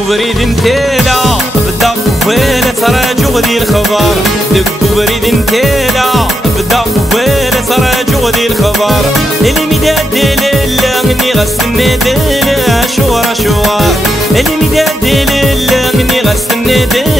بريد انتيلا. بدق وفيلة تراجع ذي الخبر. دقو بريد انتيلا. بدق وفيلة تراجع ذي الخبر. اللي مداد لله اني غسلني دلا شورا شوار. اللي مداد لله اني غسلني دلا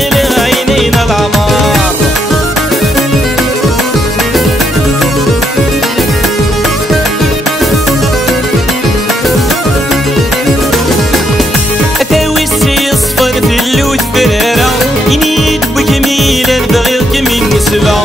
السبع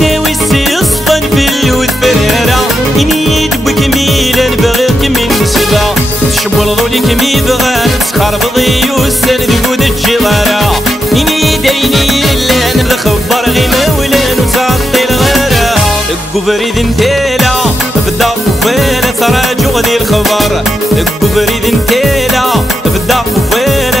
السيصفن في اللوث فريرة إني يدبك ميلا بغيك من السبع تشبول ظولي كمي بغان تخربضي يوسن ذقود الجغارة إني دايني إلا نخبر غيما ولان وتعطي الغارة. القبريد انتيلا بدا وفيلة تراجع ذي الخبر. القبريد انتيلا بدا وفيلة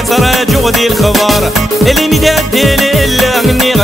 تراجع ذي الخبر. اللي مداد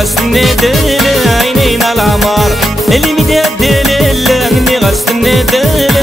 غسلني دل عينين العمار اللي مداد لله مني غسلني دل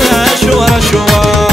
شوار شوار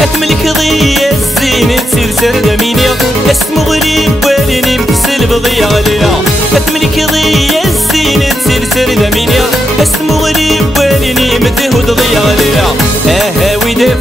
أتملك ضي الزينة تصير سردة مينيا اسمه غريب بالي مكسل بضيع عليا أتملك ضي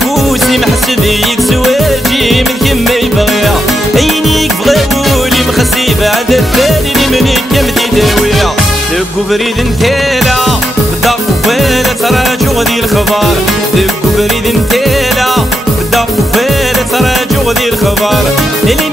آه ويدا فوسي محسدي زواجي من كما يبغيا عينيك بغاولي مخسي بعد الثاني منك كم تداويا دقو بريد انتيلا بدق وفيلة تراجع ذي الخبر دقو بريد انتيلا بدق وفيلة تراجع ذي الخبر اللي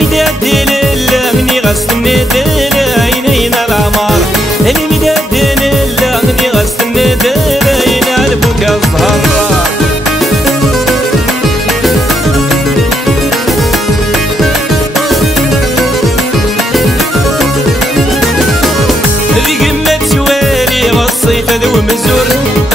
غصيت ذو مزور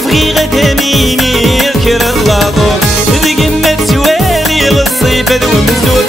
بغي غدا ميني كر اللابور ذي قمة سوالي غصيت ذو مزور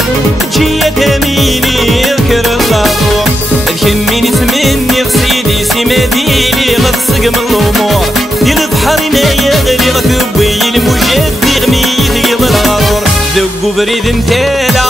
جي تميني كر اللابور الكميني تمني غسيدي سيماديلي غتصق من الأمور. ديال البحر ما يغلي غثوبي المجد غميت يضل الغرور دقو بريد انتالا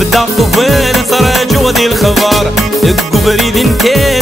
بدق وفيل تراجع ذي الخبر دقو بريد انتالا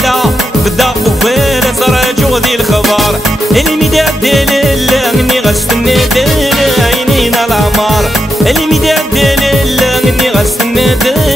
لله مني غسلني دل عينين العمار المداد لله مني غسلني دل